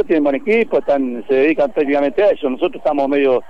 muchachos tienen buen equipo, están, se dedican prácticamente a eso. Nosotros estamos medio,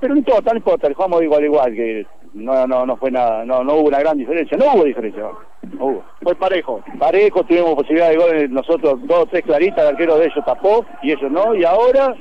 pero no importa, no importa, jugamos igual igual, que no, no, no fue nada, no, no hubo una gran diferencia, no hubo diferencia, no hubo. Fue parejo. Parejo, tuvimos posibilidad de gol nosotros dos tres claritas, el arquero de ellos tapó y ellos no, y ahora,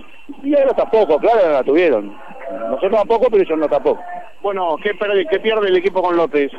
y ellos tampoco, claro, no la tuvieron. Nosotros tampoco, pero ellos no tampoco. Bueno, ¿qué, pierde, qué pierde el equipo con López?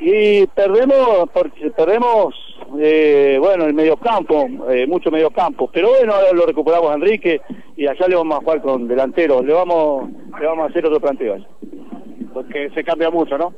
Y perdemos, porque perdemos, eh, bueno, el mediocampo, eh, mucho mediocampo, pero bueno, ahora lo recuperamos a Enrique y allá le vamos a jugar con delanteros, le vamos, le vamos a hacer otro planteo. Porque se cambia mucho, ¿no?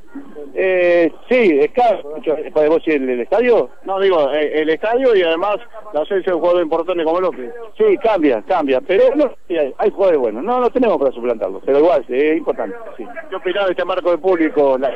Eh, sí, es caro. ¿Para vos el, el estadio? No, digo, eh, el, estadio y además la ausencia de un jugador importante como López. Sí, cambia, cambia, pero no, hay, jugadores buenos, no, no tenemos para suplantarlo, pero igual, es importante, sí. ¿Qué opinás de este marco de público? La,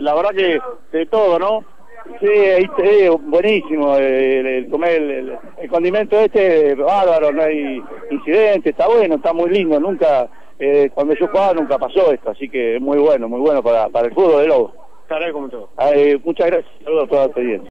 la verdad que de todo, ¿no? Sí, es buenísimo, el, el, comer el, el, condimento este, bárbaro, no hay incidente, está bueno, está muy lindo, nunca eh, cuando yo jugaba nunca pasó esto, así que es muy bueno, muy bueno para, para el fútbol de Lobo. Estaré como todo. Eh, muchas gracias, saludos a todos